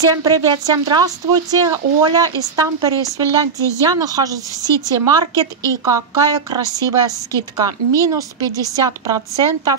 Всем привет, всем здравствуйте. Оля из Тампере, из Финляндии. Я нахожусь в Сити Маркет и какая красивая скидка. Минус 50%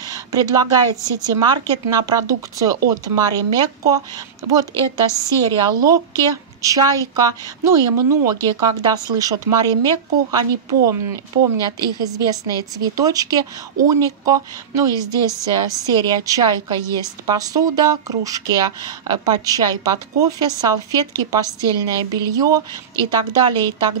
предлагает Сити Маркет на продукцию от Маримекко. Вот эта серия Локи чайка. Ну и многие, когда слышат Маримекку, они пом помнят их известные цветочки Унико. Ну и здесь э, серия чайка есть посуда, кружки э, под чай, под кофе, салфетки, постельное белье и так далее, и так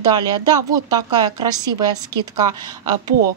далее. Да, вот такая красивая скидка э, по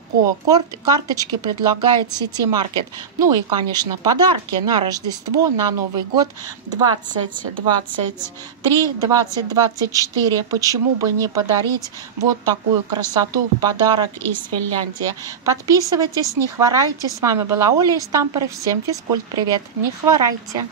карточке предлагает City Market. Ну и, конечно, подарки на Рождество, на Новый год 2023, 20 2024. Почему бы не подарить вот такую красоту в подарок из Финляндии? Подписывайтесь, не хворайте. С вами была Оля из Тамперы. Всем физкульт привет. Не хворайте.